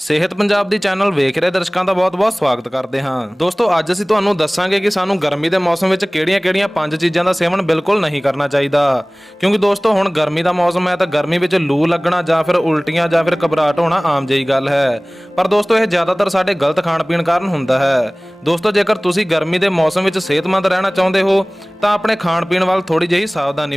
ਸਿਹਤ ਪੰਜਾਬ ਦੀ ਚੈਨਲ ਵੇਖ ਰਹੇ ਦਰਸ਼ਕਾਂ ਦਾ ਬਹੁਤ-ਬਹੁਤ ਸਵਾਗਤ ਕਰਦੇ ਹਾਂ। ਦੋਸਤੋ, ਅੱਜ ਅਸੀਂ ਤੁਹਾਨੂੰ ਦੱਸਾਂਗੇ ਕਿ ਸਾਨੂੰ ਗਰਮੀ ਦੇ ਮੌਸਮ ਵਿੱਚ ਕਿਹੜੀਆਂ-ਕਿਹੜੀਆਂ ਪੰਜ ਚੀਜ਼ਾਂ ਦਾ ਸੇਵਨ ਬਿਲਕੁਲ ਨਹੀਂ ਕਰਨਾ ਚਾਹੀਦਾ। ਕਿਉਂਕਿ ਦੋਸਤੋ, ਹੁਣ ਗਰਮੀ ਦਾ ਮੌਸਮ ਹੈ ਤਾਂ ਗਰਮੀ ਵਿੱਚ ਲੂ ਲੱਗਣਾ ਜਾਂ ਫਿਰ ਉਲਟੀਆਂ ਜਾਂ ਫਿਰ ਘਬਰਾਹਟ ਹੋਣਾ ਆਮ ਜਿਹੀ ਗੱਲ ਹੈ। ਪਰ ਦੋਸਤੋ, ਇਹ ਜ਼ਿਆਦਾਤਰ ਸਾਡੇ ਗਲਤ ਖਾਣ ਪੀਣ ਕਾਰਨ ਹੁੰਦਾ ਹੈ। ਦੋਸਤੋ, ਜੇਕਰ ਤੁਸੀਂ ਗਰਮੀ ਦੇ ਮੌਸਮ ਵਿੱਚ ਸਿਹਤਮੰਦ ਰਹਿਣਾ ਚਾਹੁੰਦੇ ਹੋ, ਤਾਂ ਆਪਣੇ ਖਾਣ ਪੀਣ ਵੱਲ ਥੋੜੀ ਜਿਹੀ ਸਾਵਧਾਨੀ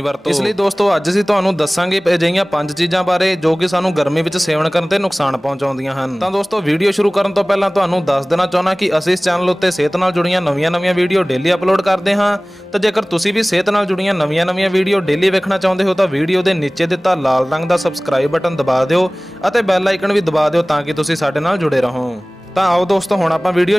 ਵਰਤੋ। ਇਸ ਲਈ ਦੋਸਤੋ, ਅੱਜ ਅਸੀਂ ਤੁਹਾਨੂੰ ਦੱਸਾਂਗੇ ਅਜਿਹੀਆਂ ਪੰਜ ਚੀਜ਼ਾਂ ਬਾਰੇ ਜੋ ਕਿ ਸਾਨੂੰ ਗਰਮੀ ਵਿੱਚ ਸੇਵਨ ਕਰਨ ਤੇ ਨੁਕਸਾਨ ਪਹੁੰਚਾਉਂਦੀਆਂ ਹਨ। ਤਾਂ ਦੋਸਤੋ, ਵੀਡੀਓ ਸ਼ੁਰੂ ਕਰਨ ਤੋਂ ਪਹਿਲਾਂ ਤੁਹਾਨੂੰ ਦੱਸ ਦੇਣਾ ਚਾਹੁੰਦਾ ਕਿ ਅਸੀਂ ਇਸ ਚੈਨਲ ਉੱਤੇ ਸਿਹਤ ਨਾਲ ਜੁੜੀਆਂ ਨਵੀਆਂ-ਨਵੀਆਂ ਵੀਡੀਓ ਡੇਲੀ ਅਪਲੋਡ ਕਰਦੇ ਹਾਂ। ਤਾਂ ਜੇਕਰ ਤੁਸੀਂ ਵੀ ਸਿਹਤ ਨਾਲ ਜੁੜੀਆਂ ਨਵੀਆਂ-ਨਵੀਆਂ ਵੀਡੀਓ ਡੇਲੀ ਵੇਖਣਾ ਚਾਹੁੰਦੇ ਹੋ, ਤਾਂ ਵੀਡੀਓ ਦੇ ਨੀਚੇ ਦਿੱਤਾ ਲਾਲ ਰੰਗ ਦਾ ਸਬਸਕ੍ਰਾਈਬ ਬਟਨ ਦਬਾ ਦਿਓ ਅਤੇ ਬੈਲ ਆਈਕਨ ਵੀ ਦਬਾ ਦਿਓ ਤਾਂ ਕਿ ਤੁਸੀਂ ਸਾਡੇ ਨਾਲ ਜੁੜੇ ਰਹੋ। ਤਾਂ ਆਓ ਦੋਸਤੋ, ਹੁਣ ਆਪਾਂ ਵੀਡੀਓ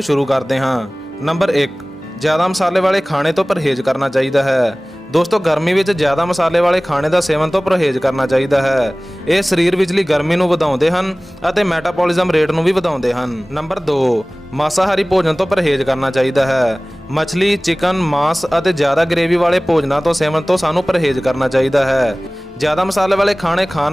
ਸ਼ੁਰੂ ਕਰਦੇ ਹਾਂ। ਨੰਬਰ 1 ਜ਼ਿਆਦਾ ਮਸਾਲੇ ਵਾਲੇ ਖਾਣੇ ਤੋਂ ਪਰਹੇਜ਼ ਕਰਨਾ ਚਾਹੀਦਾ ਹੈ। ਦੋਸਤੋ, ਗਰਮੀ ਵਿੱਚ ਜ਼ਿਆਦਾ ਮਸਾਲੇ ਵਾਲੇ ਖਾਣੇ ਦਾ ਸੇਵਨ ਤੋਂ ਪਰਹੇਜ਼ ਕਰਨਾ ਚਾਹੀਦਾ ਹੈ। ਇਹ ਸਰੀਰ ਵਿਚਲੀ ਗਰਮੀ ਨੂੰ ਵਧਾਉਂਦੇ ਹਨ ਅਤੇ ਮੈਟਾਬੋਲਿਜ਼ਮ ਰੇਟ ਨੂੰ ਵੀ ਵਧਾਉਂਦੇ ਹਨ। ਨੰਬਰ 2 ਮਾਸਾਹਾਰੀ ਭੋਜਨ ਤੋਂ ਪਰਹੇਜ਼ ਕਰਨਾ ਚਾਹੀਦਾ ਹੈ। ਮੱਛਲੀ, ਚਿਕਨ, ਮਾਸ ਅਤੇ ਜ਼ਿਆਦਾ ਗ੍ਰੇਵੀ ਵਾਲੇ ਭੋਜਨਾਂ ਤੋਂ ਸੇਵਨ ਤੋਂ ਸਾਨੂੰ ਪਰਹੇਜ਼ ਕਰਨਾ ਚਾਹੀਦਾ ਹੈ। ਜ਼ਿਆਦਾ ਮਸਾਲੇ ਵਾਲੇ ਖਾਣੇ ਖਾਣ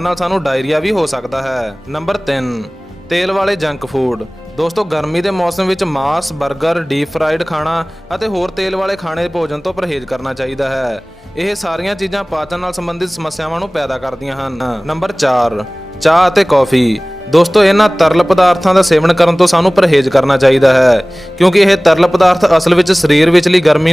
ਨਾਲ ਸਾਨੂੰ ਡਾਇਰੀਆ ਵੀ ਹੋ ਸਕਦਾ ਹੈ। ਨੰਬਰ 3 ਤੇਲ ਵਾਲੇ ਜੰਕ ਫੂਡ। ਦੋਸਤੋ, ਗਰਮੀ ਦੇ ਮੌਸਮ ਵਿੱਚ ਮਾਸ 버ਗਰ ਡੀਪ ਫਰਾਈਡ ਖਾਣਾ ਅਤੇ ਹੋਰ ਤੇਲ ਵਾਲੇ ਖਾਣੇ ਭੋਜਨ ਤੋਂ ਪਰਹੇਜ਼ ਕਰਨਾ ਚਾਹੀਦਾ ਹੈ। ਇਹ ਸਾਰੀਆਂ ਚੀਜ਼ਾਂ ਪਾਚਨ ਨਾਲ ਸੰਬੰਧਿਤ ਸਮੱਸਿਆਵਾਂ ਨੂੰ ਪੈਦਾ ਕਰਦੀਆਂ ਹਨ। ਨੰਬਰ 4 ਚਾਹ ਅਤੇ ਕੌਫੀ। ਦੋਸਤੋ, ਇਹਨਾਂ ਤਰਲ ਪਦਾਰਥਾਂ ਦਾ ਸੇਵਨ ਕਰਨ ਤੋਂ ਸਾਨੂੰ ਪਰਹੇਜ਼ ਕਰਨਾ ਚਾਹੀਦਾ ਹੈ, ਕਿਉਂਕਿ ਇਹ ਤਰਲ ਪਦਾਰਥ ਅਸਲ ਵਿੱਚ ਸਰੀਰ ਵਿਚਲੀ ਗਰਮੀ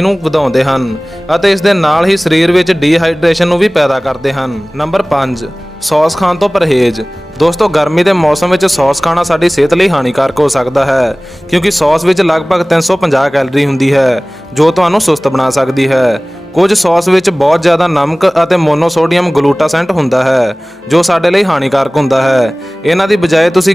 ਨੂੰ ਵਧਾਉਂਦੇ ਹਨ ਅਤੇ ਇਸ ਦੇ ਨਾਲ ਹੀ ਸਰੀਰ ਵਿੱਚ ਡੀਹਾਈਡਰੇਸ਼ਨ ਨੂੰ ਵੀ ਪੈਦਾ ਕਰਦੇ ਹਨ। ਨੰਬਰ 5 ਸੌਸ ਖਾਣ ਤੋਂ ਪਰਹੇਜ਼। ਦੋਸਤੋ, ਗਰਮੀ ਦੇ ਮੌਸਮ ਵਿੱਚ ਸੌਸ ਖਾਣਾ ਸਾਡੀ ਸਿਹਤ ਲਈ ਹਾਨੀਕਾਰਕ ਹੋ ਸਕਦਾ ਹੈ, ਕਿਉਂਕਿ ਸੌਸ ਵਿੱਚ ਲਗਭਗ 350 ਕੈਲਰੀ ਹੁੰਦੀ ਹੈ, ਜੋ ਤੁਹਾਨੂੰ ਸੁਸਤ ਬਣਾ ਸਕਦੀ ਹੈ। ਕੁਝ ਸੌਸ ਵਿੱਚ ਬਹੁਤ ਜ਼ਿਆਦਾ ਨਮਕ ਅਤੇ ਮੋਨੋਸੋਡੀਅਮ ਗਲੂਟਾਸੈਂਟ ਹੁੰਦਾ ਹੈ, ਜੋ ਸਾਡੇ ਲਈ ਹਾਨੀਕਾਰਕ ਹੁੰਦਾ ਹੈ। ਇਹਨਾਂ ਦੀ ਬਜਾਏ ਤੁਸੀਂ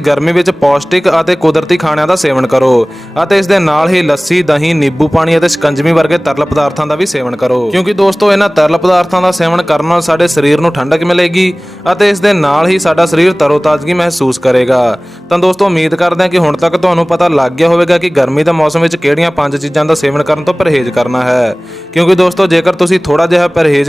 ਗਰਮੀ ਵਿੱਚ ਪੌਸ਼ਟਿਕ ਅਤੇ ਕੁਦਰਤੀ ਖਾਣਿਆਂ ਦਾ ਸੇਵਨ ਕਰੋ ਅਤੇ ਇਸ ਦੇ ਨਾਲ ਹੀ ਲੱਸੀ, ਦਹੀਂ, ਨਿੰਬੂ ਪਾਣੀ ਅਤੇ ਸ਼ਿਕੰਜਮੀ ਵਰਗੇ ਤਰਲ ਪਦਾਰਥਾਂ ਦਾ ਵੀ ਸੇਵਨ ਕਰੋ। ਕਿਉਂਕਿ ਦੋਸਤੋ, ਇਹਨਾਂ ਤਰਲ ਪਦਾਰਥਾਂ ਦਾ ਸੇਵਨ ਕਰਨ ਨਾਲ ਸਾਡੇ ਸਰੀਰ ਨੂੰ ਠੰਡਕ ਮਿਲੇਗੀ ਅਤੇ ਇਸ ਦੇ ਨਾਲ ਹੀ ਸਾਡਾ ਸਰੀਰ ਤਰੋਤਾਜ਼ਗੀ ਮਹਿਸੂਸ ਕਰੇਗਾ। ਤਾਂ ਦੋਸਤੋ, ਉਮੀਦ ਕਰਦੇ ਹਾਂ ਕਿ ਹੁਣ ਤੱਕ ਤੁਹਾਨੂੰ ਪਤਾ ਲੱਗ ਗਿਆ ਹੋਵੇਗਾ ਕਿ ਗਰਮੀ ਦੇ ਮੌਸਮ ਵਿੱਚ ਕਿਹੜੀਆਂ ਪੰਜ ਚੀਜ਼ਾਂ ਦਾ ਸੇਵਨ ਕਰਨ ਤੋਂ ਪਰਹੇਜ਼ ਕਰਨਾ ਹੈ। ਕਿਉਂਕਿ ਦੋਸਤੋ ਜੇ ਜੇਕਰ ਤੁਸੀਂ ਥੋੜਾ ਜਿਹਾ ਪਰਹੇਜ਼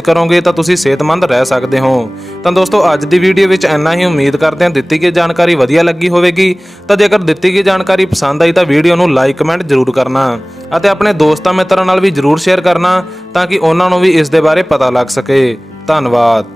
ਕਰੋਗੇ ਤਾਂ ਤੁਸੀਂ ਸਿਹਤਮੰਦ ਰਹਿ ਸਕਦੇ ਹੋ। ਤਾਂ ਦੋਸਤੋ, ਅੱਜ ਦੀ ਵੀਡੀਓ ਵਿੱਚ ਇੰਨਾ ਹੀ ਉਮੀਦ ਕਰਦੇ ਹਾਂ ਦਿੱਤੀ ਗਈ ਜਾਣਕਾਰੀ ਵਧੀਆ ਲੱਗੀ ਹੋਵੇਗੀ। ਤਾਂ ਜੇਕਰ ਦਿੱਤੀ ਗਈ ਜਾਣਕਾਰੀ ਪਸੰਦ ਆਈ ਤਾਂ ਵੀਡੀਓ ਨੂੰ ਲਾਈਕ ਕਮੈਂਟ ਜ਼ਰੂਰ ਕਰਨਾ ਅਤੇ ਆਪਣੇ ਦੋਸਤਾਂ ਮਿੱਤਰਾਂ ਨਾਲ ਵੀ ਜ਼ਰੂਰ ਸ਼ੇਅਰ ਕਰਨਾ ਤਾਂ ਕਿ ਉਹਨਾਂ ਨੂੰ ਵੀ ਇਸ ਦੇ ਬਾਰੇ ਪਤਾ ਲੱਗ ਸਕੇ। ਧੰਨਵਾਦ।